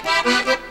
Thank you.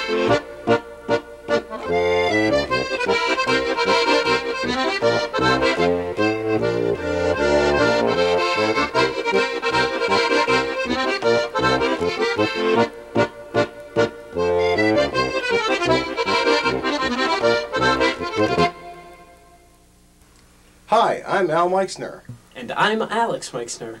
Hi, I'm Al Meixner. And I'm Alex Meixner.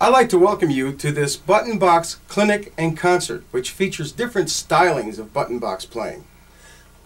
I'd like to welcome you to this Button Box Clinic and Concert, which features different stylings of button box playing.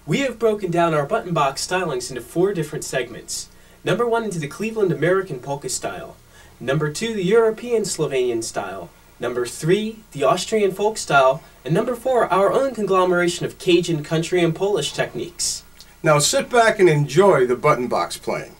We have broken down our button box stylings into four different segments. Number one into the Cleveland American polka style. Number two, the European Slovenian style. Number three, the Austrian folk style. And number four, our own conglomeration of Cajun, country, and Polish techniques. Now sit back and enjoy the button box playing.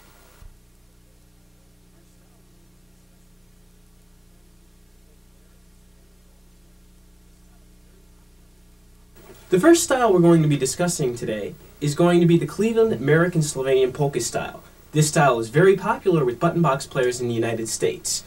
The first style we're going to be discussing today is going to be the Cleveland American Slovenian polka style. This style is very popular with button box players in the United States.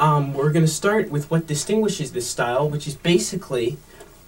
Um, we're going to start with what distinguishes this style, which is basically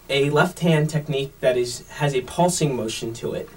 a left hand technique that is has a pulsing motion to it.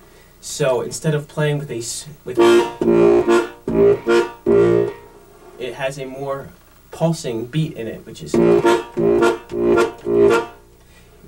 So instead of playing with a with it has a more pulsing beat in it, which is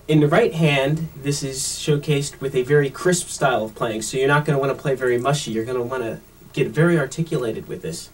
in the right hand, this is showcased with a very crisp style of playing. So you're not going to want to play very mushy. You're going to want to get very articulated with this.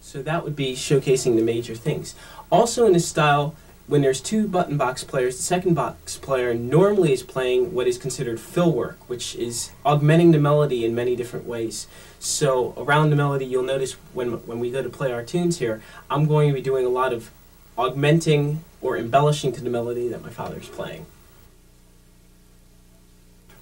So that would be showcasing the major things. Also in this style, when there's two button box players, the second box player normally is playing what is considered fill work, which is augmenting the melody in many different ways. So around the melody, you'll notice when, when we go to play our tunes here, I'm going to be doing a lot of augmenting or embellishing to the melody that my father's playing.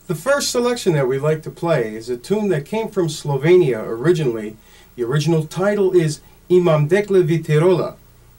The first selection that we like to play is a tune that came from Slovenia originally. The original title is Imam Dekle Vitirola.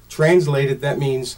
Translated, that means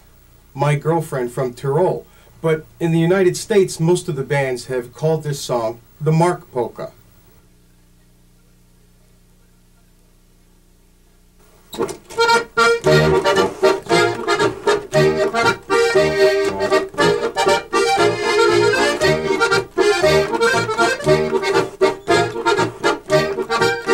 my Girlfriend from Tyrol. But in the United States, most of the bands have called this song the Mark Polka.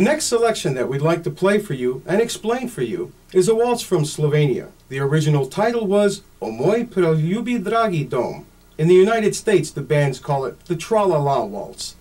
The next selection that we'd like to play for you and explain for you is a waltz from Slovenia. The original title was O moj preljubi dragi dom. In the United States, the bands call it the Tra-La-La Waltz.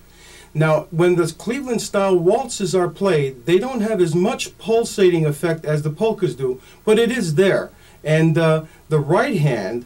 Now, when the Cleveland style waltzes are played, they don't have as much pulsating effect as the polkas do, but it is there. And uh, the right hand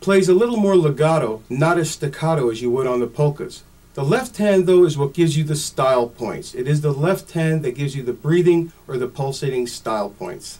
plays a little more legato, not as staccato as you would on the polkas. The left hand, though, is what gives you the style points. It is the left hand that gives you the breathing or the pulsating style points.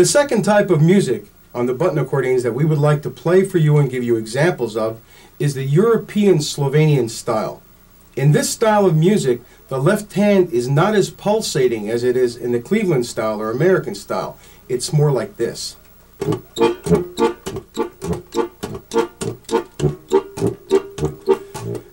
The second type of music on the button accordions that we would like to play for you and give you examples of is the European Slovenian style. In this style of music, the left hand is not as pulsating as it is in the Cleveland style or American style. It's more like this.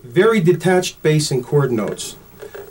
Very detached bass and chord notes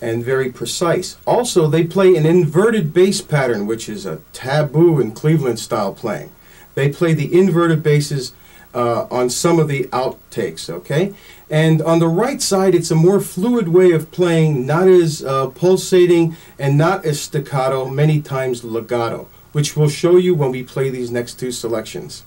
and very precise. Also, they play an inverted bass pattern, which is a taboo in Cleveland style playing. They play the inverted basses uh, on some of the outtakes, okay? And on the right side, it's a more fluid way of playing, not as uh, pulsating and not as staccato, many times legato, which we'll show you when we play these next two selections.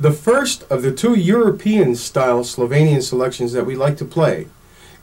The first of the two European style Slovenian selections that we like to play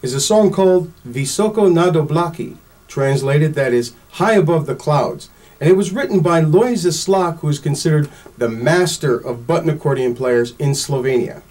is a song called Visoko nad oblaki, translated that is high above the clouds. And it was written by Lojze Slak, who is considered the master of button accordion players in Slovenia.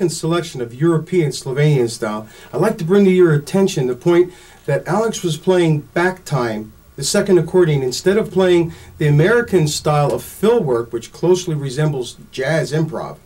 Second selection of European Slovenian style, I'd like to bring to your attention the point that Alex was playing back time, the second accordion, instead of playing the American style of fill work, which closely resembles jazz improv.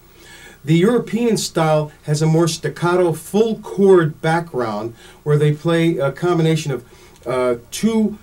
The European style has a more staccato, full chord background where they play a combination of uh, two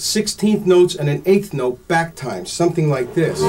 16th notes and an eighth note back time, something like this.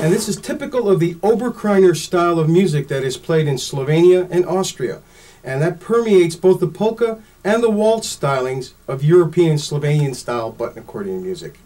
And this is typical of the Oberkreiner style of music that is played in Slovenia and Austria. And that permeates both the polka and the waltz stylings of European Slovenian style button accordion music.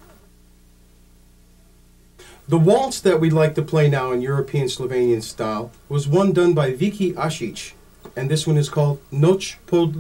The waltz that we'd like to play now in European Slovenian style was one done by Viki Asic, and this one is called Noč pod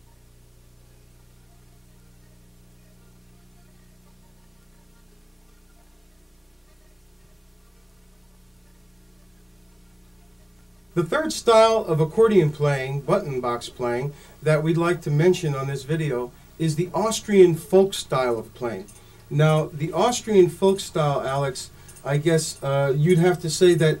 Style of accordion playing, button box playing, that we'd like to mention on this video is the Austrian folk style of playing. Now, the Austrian folk style, Alex, I guess uh, you'd have to say that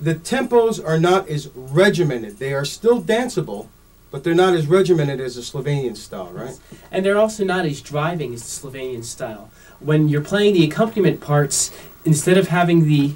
the tempos are not as regimented. They are still danceable, but they're not as regimented as the Slovenian style, right? And they're also not as driving as the Slovenian style. When you're playing the accompaniment parts, instead of having the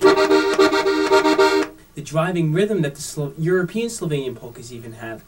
the driving rhythm that the Slo- European Slovenian polkas even have,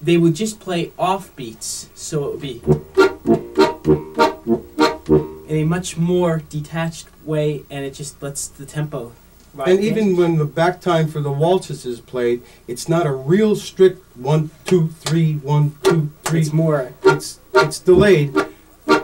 they would just play off beats. So it would be in a much more detached way, and it just lets the tempo. ride And even when the back time for the waltzes is played, it's not a real strict one, two, three, one, two, three. It's more. It's it's delayed,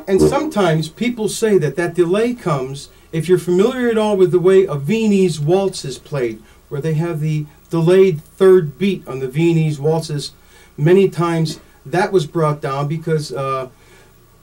and sometimes people say that that delay comes if you're familiar at all with the way a Viennese waltz is played, where they have the delayed third beat on the Viennese waltzes. Many times that was brought down because uh,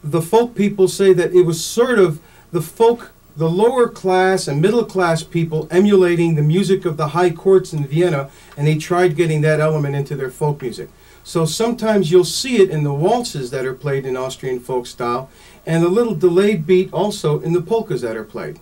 the folk people say that it was sort of the folk, the lower class and middle class people emulating the music of the high courts in Vienna, and they tried getting that element into their folk music. So sometimes you'll see it in the waltzes that are played in Austrian folk style, and a little delayed beat also in the polkas that are played.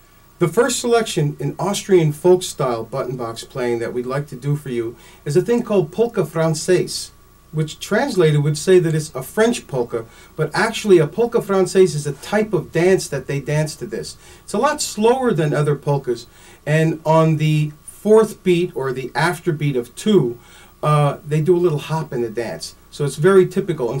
The first selection in Austrian folk style button box playing that we'd like to do for you is a thing called polka française, which translated would say that it's a French polka, but actually a polka française is a type of dance that they dance to this. It's a lot slower than other polkas, and on the fourth beat or the after beat of two, uh, they do a little hop in the dance. So it's very typical. And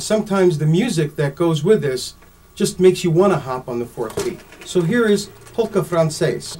sometimes the music that goes with this just makes you want to hop on the fourth beat. So here is Polka Française.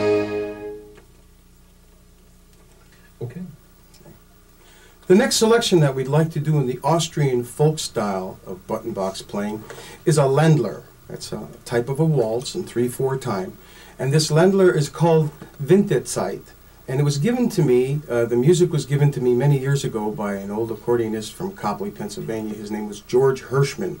The next selection that we'd like to do in the Austrian folk style of button box playing is a Ländler. That's a type of a waltz in 3-4 time. And this Ländler is called Winterzeit. And it was given to me, uh, the music was given to me many years ago by an old accordionist from Coplay, Pennsylvania. His name was George Hirschman.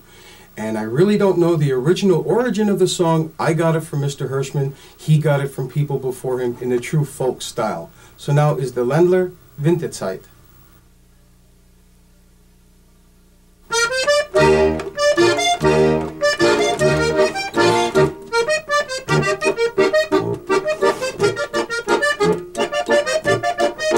And I really don't know the original origin of the song. I got it from Mr. Hirschman. He got it from people before him in the true folk style. So now is the Ländler Winterzeit.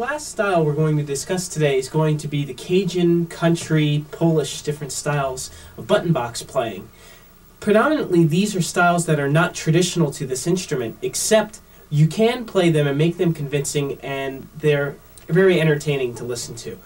Last style we're going to discuss today is going to be the Cajun, country, Polish different styles of button box playing. Predominantly, these are styles that are not traditional to this instrument, except you can play them and make them convincing, and they're very entertaining to listen to.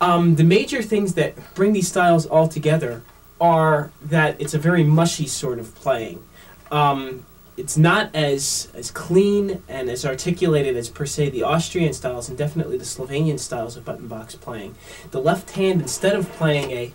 Um, the major things that bring these styles all together are that it's a very mushy sort of playing. Um, it's not as as clean and as articulated as per se the Austrian styles and definitely the Slovenian styles of button box playing. The left hand, instead of playing a,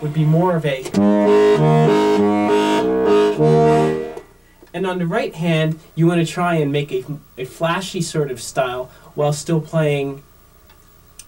would be more of a. And on the right hand, you want to try and make a, a flashy sort of style while still playing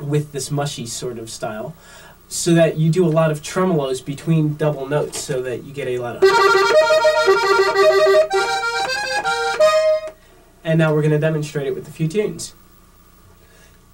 with this mushy sort of style so that you do a lot of tremolos between double notes so that you get a lot of and now we're going to demonstrate it with a few tunes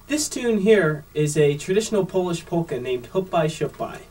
this tune here is a traditional Polish polka named Hupaj Siupaj.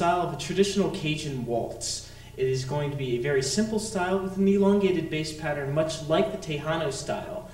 Style of a traditional Cajun waltz. It is going to be a very simple style with an elongated bass pattern, much like the Tejano style,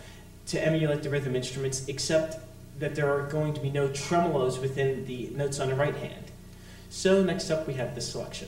to emulate the rhythm instruments, except that there are going to be no tremolos within the notes on the right hand. So next up we have the selection.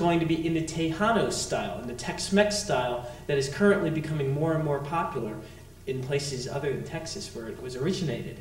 Going to be in the Tejano style, in the Tex-Mex style that is currently becoming more and more popular in places other than Texas where it was originated.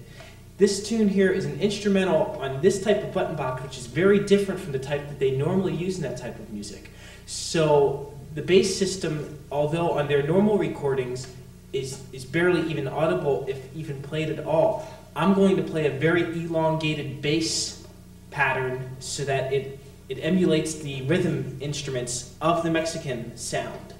This tune here is an instrumental on this type of button box, which is very different from the type that they normally use in that type of music. So the bass system, although on their normal recordings, is, is barely even audible if even played at all. I'm going to play a very elongated bass pattern so that it, it emulates the rhythm instruments of the Mexican sound.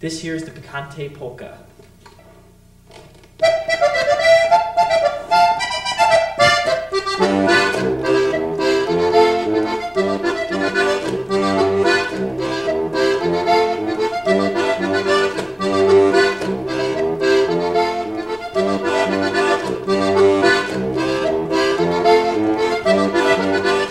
This here is the Picante Polka.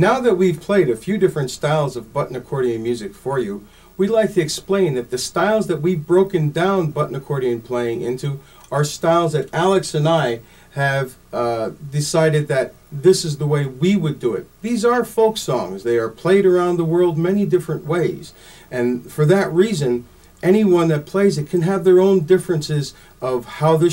Now that we've played a few different styles of button accordion music for you, we'd like to explain that the styles that we've broken down button accordion playing into are styles that Alex and I have uh, decided that this is the way we would do it. These are folk songs. They are played around the world many different ways. And for that reason, anyone that plays it can have their own differences of how this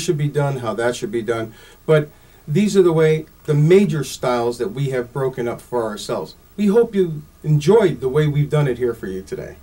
should be done, how that should be done. But these are the way the major styles that we have broken up for ourselves. We hope you enjoyed the way we've done it here for you today.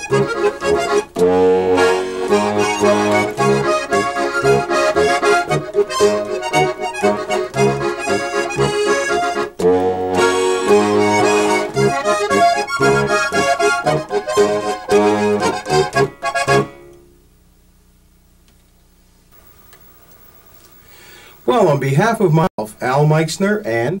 Well, on behalf of myself, Al Meixner, and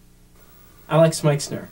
Alex Meixner.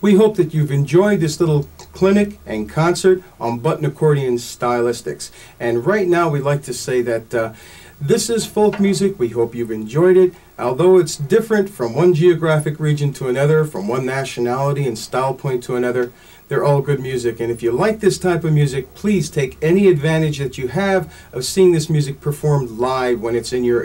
we hope that you've enjoyed this little clinic and concert on button accordion stylistics. And right now, we'd like to say that uh, this is folk music. We hope you've enjoyed it. Although it's different from one geographic region to another, from one nationality and style point to another, they're all good music. And if you like this type of music, please take any advantage that you have of seeing this music performed live when it's in your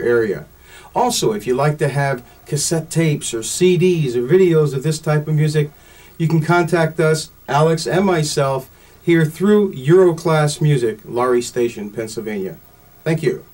area. Also, if you like to have cassette tapes or CDs or videos of this type of music, you can contact us, Alex and myself, here through Euroclass Music, Laurys Station, Pennsylvania. Thank you.